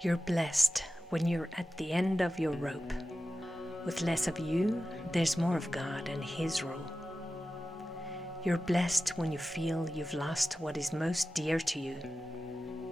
You're blessed when you're at the end of your rope. With less of you, there's more of God and His rule. You're blessed when you feel you've lost what is most dear to you.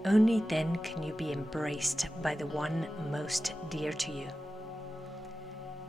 Only then can you be embraced by the one most dear to you.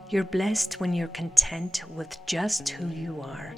You're blessed when you're content with just who you are.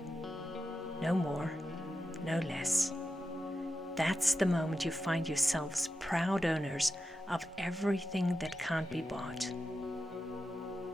No more, no less. That's the moment you find yourselves proud owners of everything that can't be bought.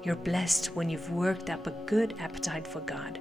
You're blessed when you've worked up a good appetite for God.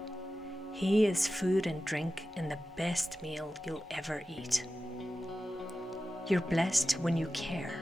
He is food and drink in the best meal you'll ever eat. You're blessed when you care.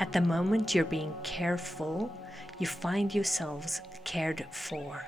At the moment you're being careful, you find yourselves cared for.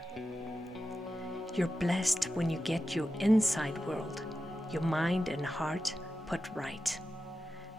You're blessed when you get your inside world, your mind and heart put right.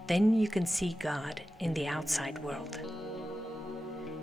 Then you can see God in the outside world.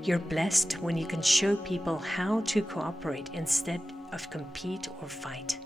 You're blessed when you can show people how to cooperate instead of compete or fight.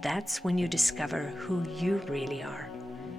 That's when you discover who you really are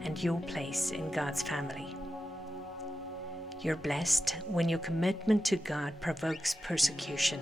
and your place in God's family. You're blessed when your commitment to God provokes persecution.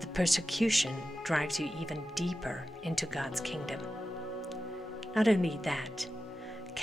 The persecution drives you even deeper into God's kingdom. Not only that,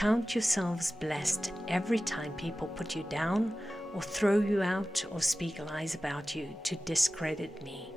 count yourselves blessed every time people put you down or throw you out or speak lies about you to discredit me.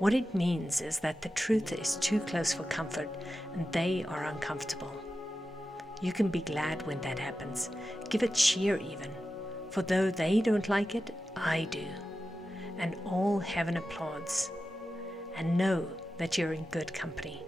What it means is that the truth is too close for comfort and they are uncomfortable. You can be glad when that happens. Give it cheer, even. For though they don't like it, I do. And all heaven applauds. And know that you're in good company.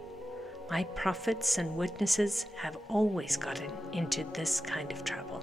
My prophets and witnesses have always gotten into this kind of trouble.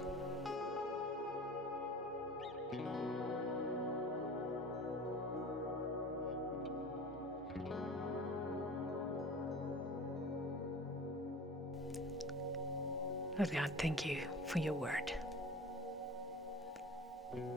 Lord God, thank you for your word.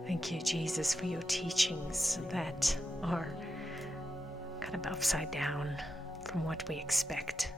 Thank you, Jesus, for your teachings that are kind of upside down from what we expect.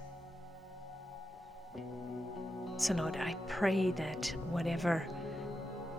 So, Lord, I pray that whatever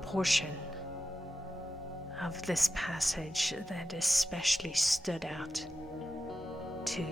portion of this passage that especially stood out to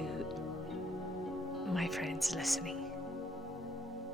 my friends listening,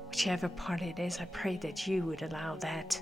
whichever part it is, I pray that you would allow that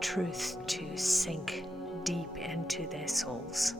truth to sink deep into their souls.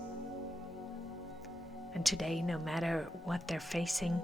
And today, no matter what they're facing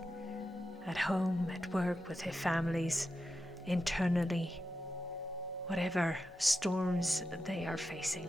at home, at work, with their families, internally, whatever storms they are facing,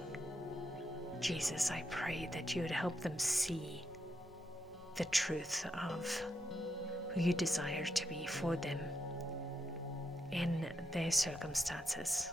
Jesus, I pray that you would help them see the truth of who you desire to be for them in their circumstances.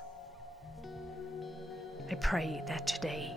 I pray that today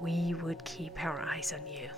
we would keep our eyes on you,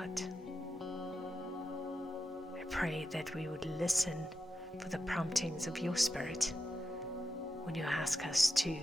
what. I pray that we would listen for the promptings of your Spirit when you ask us to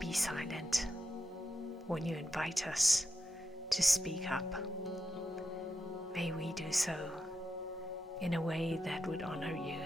be silent, when you invite us to speak up. May we do so in a way that would honor you.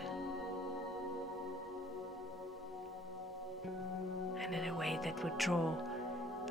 and in a way that would draw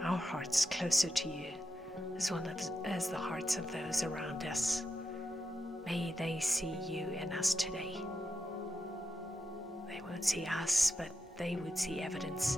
our hearts closer to you as well as, the hearts of those around us. May they see you in us today. They won't see us, but they would see evidence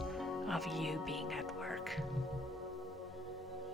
of you being at work.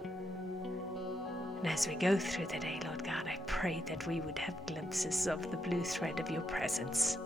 And as we go through the day, Lord God, I pray that we would have glimpses of the blue thread of your presence,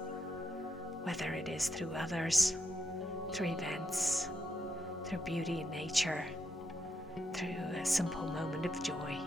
whether it is through others through events, through beauty in nature, through a simple moment of joy,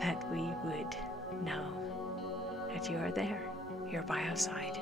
that we would know that you are there, you're by our side,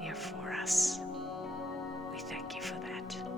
you're for us. We thank you for that.